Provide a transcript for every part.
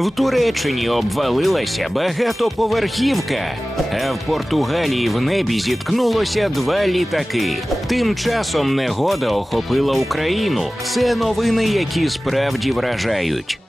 В Туреччині обвалилася багатоповерхівка, а в Португалії в небі зіткнулося два літаки. Тим часом негода охопила Україну. Це новини, які справді вражають.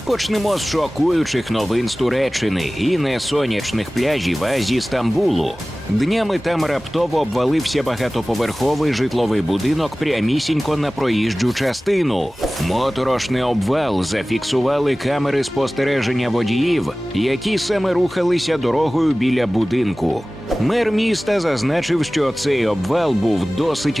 Почнемо з шокуючих новин з Туреччини і несонячних пляжів, а зі Стамбулу. Днями там раптово обвалився багатоповерховий житловий будинок прямісінько на проїжджу частину. Моторошний обвал зафіксували камери спостереження водіїв, які саме рухалися дорогою біля будинку. Мер міста зазначив, що цей обвал був досить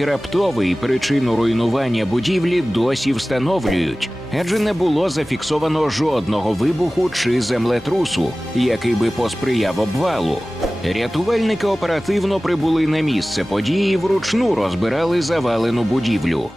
раптовий. Причину руйнування будівлі досі встановлюють, адже не було зафіксовано жодного вибуху чи землетрусу, який би посприяв обвалу. Рятувальники оперативно прибули на місце події і вручну розбирали завалену будівлю.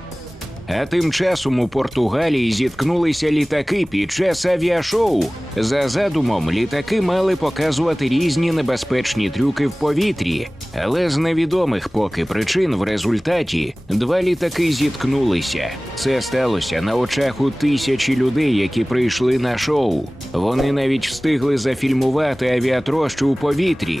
А тим часом у Португалії зіткнулися літаки під час авіашоу. За задумом, літаки мали показувати різні небезпечні трюки в повітрі, але з невідомих поки причин в результаті два літаки зіткнулися. Це сталося на очах у тисячі людей, які прийшли на шоу. Вони навіть встигли зафільмувати авіатрощу у повітрі.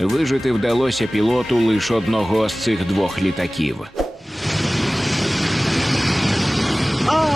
Вижити вдалося пілоту лише одного з цих двох літаків.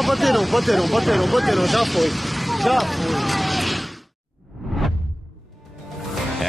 Bateram, bateram, bateram, bateram, já foi. Já foi.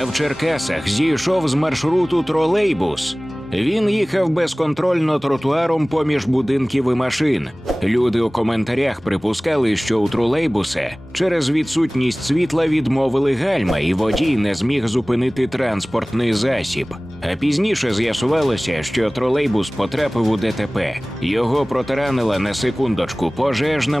А в Черкасах зійшов з маршруту тролейбус. Він їхав безконтрольно тротуаром поміж будинків і машин. Люди у коментарях припускали, що у тролейбуса через відсутність світла відмовили гальма, і водій не зміг зупинити транспортний засіб. А пізніше з'ясувалося, що тролейбус потрапив у ДТП. Його протаранила на секундочку пожежна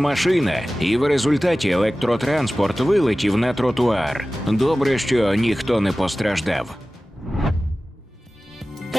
машина, і в результаті електротранспорт вилетів на тротуар. Добре, що ніхто не постраждав.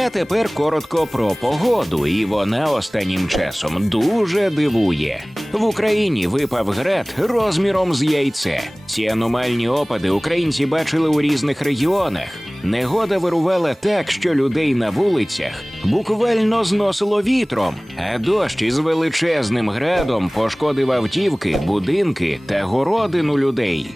А тепер коротко про погоду, і вона останнім часом дуже дивує. В Україні випав град розміром з яйце. Ці аномальні опади українці бачили у різних регіонах. Негода вирувала так, що людей на вулицях буквально зносило вітром, а дощ із величезним градом пошкодив автівки, будинки та городину людей.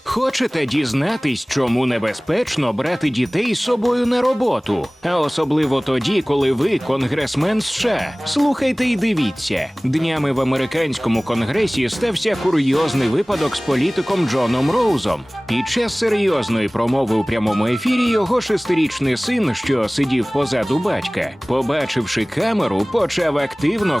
Хочете дізнатись, чому небезпечно брати дітей з собою на роботу? А особливо тоді, коли ви конгресмен США. Слухайте і дивіться. Днями в американському конгресі стався курйозний випадок з політиком Джоном Роузом. Під час серйозної промови у прямому ефірі його шестирічний син, що сидів позаду батька, побачивши камеру, почав активно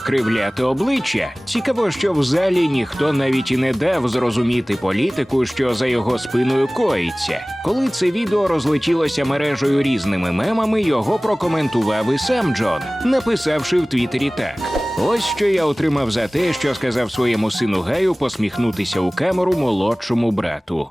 кривляти обличчя. Цікаво, що в залі ніхто навіть і не дав зрозуміти політику, що за його спиною коїться. Коли це відео розлетілося мережею різними мемами, його прокоментував і сам Джон, написавши в Твіттері так: ось що я отримав за те, що сказав своєму сину Гаю посміхнутися у камеру молодшому брату.